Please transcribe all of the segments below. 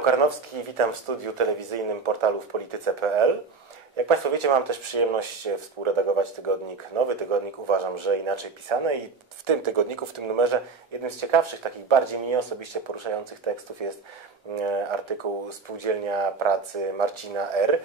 Karnowski, witam w studiu telewizyjnym portalu w polityce.pl. Jak Państwo wiecie, mam też przyjemność współredagować tygodnik, nowy tygodnik, uważam, że inaczej pisane i w tym tygodniku, w tym numerze, jednym z ciekawszych, takich bardziej mnie osobiście poruszających tekstów jest e, artykuł Spółdzielnia Pracy Marcina R.,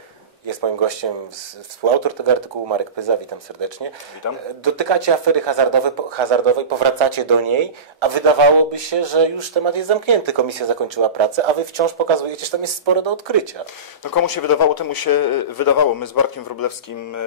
jest moim gościem współautor tego artykułu, Marek Pyza, witam serdecznie. Witam. E, dotykacie afery hazardowej, hazardowej, powracacie do niej, a wydawałoby się, że już temat jest zamknięty, komisja zakończyła pracę, a wy wciąż pokazujecie, że tam jest sporo do odkrycia. No komu się wydawało, temu się e, wydawało. My z Bartkiem Wróblewskim, e,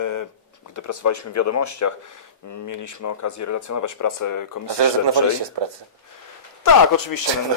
gdy pracowaliśmy w wiadomościach, mieliśmy okazję relacjonować pracę komisji A zrezygnowaliście z pracy? Tak, oczywiście, na,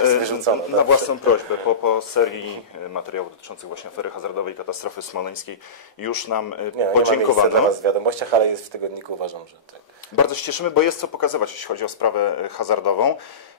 tak. własną prośbę. Po, po serii materiałów dotyczących właśnie afery hazardowej, katastrofy smoleńskiej już nam e, Nie, no, nie ma podziękowano. dla w wiadomościach, ale jest w tygodniku, uważam, że tak. Bardzo się cieszymy, bo jest co pokazywać, jeśli chodzi o sprawę e, hazardową.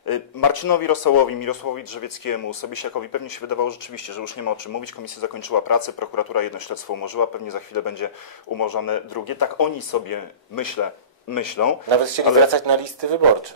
E, Marcinowi Rosołowi, Mirosławowi Drzewieckiemu, Sobisiakowi pewnie się wydawało rzeczywiście, że już nie ma o czym mówić. Komisja zakończyła pracę, prokuratura jedno śledztwo umorzyła, pewnie za chwilę będzie umorzone drugie. Tak oni sobie, myślę, myślą. Nawet chcieli Ale- wracać na listy wyborcze.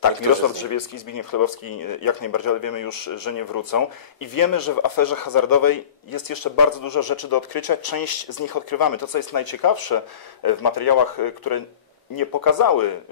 Tak, Niektórzy Mirosław. Drzewiecki i Zbigniew Chlebowski e, jak najbardziej, ale wiemy już, że nie wrócą. I wiemy, że w aferze hazardowej jest jeszcze bardzo dużo rzeczy do odkrycia. Część z nich odkrywamy. To, co jest najciekawsze e, w materiałach, e, które nie pokazały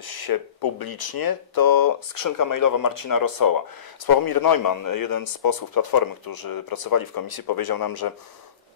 się publicznie, to skrzynka mailowa Marcina Rosoła. Sławomir Neumann, jeden z posłów Platformy, którzy pracowali w komisji, powiedział nam, że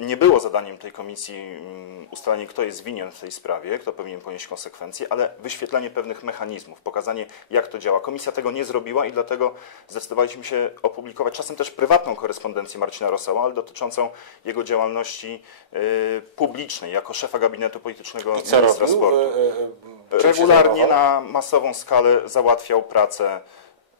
nie było zadaniem tej komisji mm, ustalenie, kto jest winien w tej sprawie, kto powinien ponieść konsekwencje, ale wyświetlenie pewnych mechanizmów, pokazanie, jak to działa. Komisja tego nie zrobiła i dlatego zdecydowaliśmy się opublikować czasem też prywatną korespondencję Marcina Rosoła, ale dotyczącą jego działalności y, publicznej jako szefa gabinetu politycznego I co ministra robił? sportu. E, e, e, Regularnie na masową skalę załatwiał pracę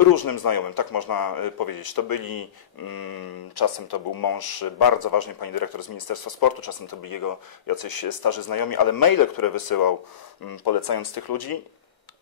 różnym znajomym, tak można y, powiedzieć. To byli, mm, czasem to był mąż bardzo ważnej pani dyrektor z Ministerstwa Sportu, czasem to byli jego jacyś starzy znajomi, ale maile, które wysyłał mm, polecając tych ludzi,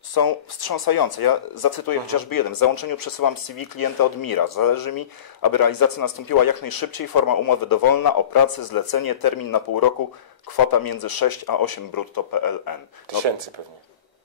są wstrząsające. Ja zacytuję chociażby jeden. W załączeniu przesyłam CV klienta od Mira. Zależy mi, aby realizacja nastąpiła jak najszybciej. Forma umowy dowolna o pracę, zlecenie, termin na pół roku, kwota między 6 a 8 brutto PLN. No, Tysięcy pewnie.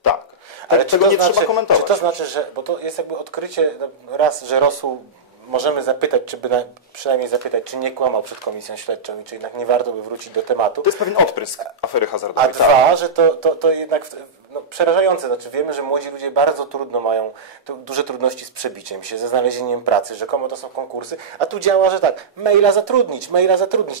Tak. Ale czy tego to, nie znaczy, trzeba komentować. czy to znaczy, że, bo to jest jakby odkrycie, no, raz, że rosół, możemy zapytać, czy by na, przynajmniej zapytać, czy nie kłamał przed komisją śledczą i czy jednak nie warto by wrócić do tematu. To jest pewien odprysk afery A hazardowej. tak. dwa, że to, to, to jednak no, przerażające. Znaczy wiemy, że młodzi ludzie bardzo trudno mają tu, duże trudności z przebiciem się, ze znalezieniem pracy, rzekomo to są konkursy, a tu działa, że tak, maila zatrudnić, maila zatrudnić.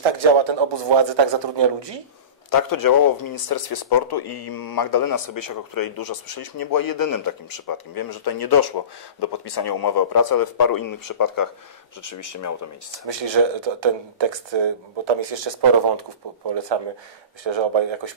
Tak działa ten obóz władzy, tak zatrudnia ludzi? Tak to działało w Ministerstwie Sportu i Magdalena Sobiesiak, o której dużo słyszeliśmy, nie była jedynym takim przypadkiem. Wiemy, że tutaj nie doszło do podpisania umowy o pracę, ale w paru innych przypadkach rzeczywiście miało to miejsce. Myślę, że to, ten tekst, y, bo tam jest jeszcze sporo wątków, po, polecamy. Myślę, że obaj jakoś y,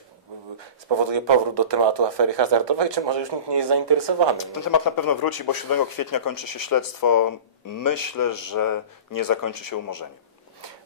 spowoduje powrót do tematu afery hazardowej, czy może już nikt nie jest zainteresowany. Ten temat na pewno wróci, bo 7 kwietnia kończy się śledztwo. Myślę, że nie zakończy się umorzeniem.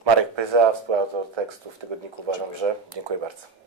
Marek Pyza, współautor tekstu w tygodniku, uważam, że dziękuję bardzo.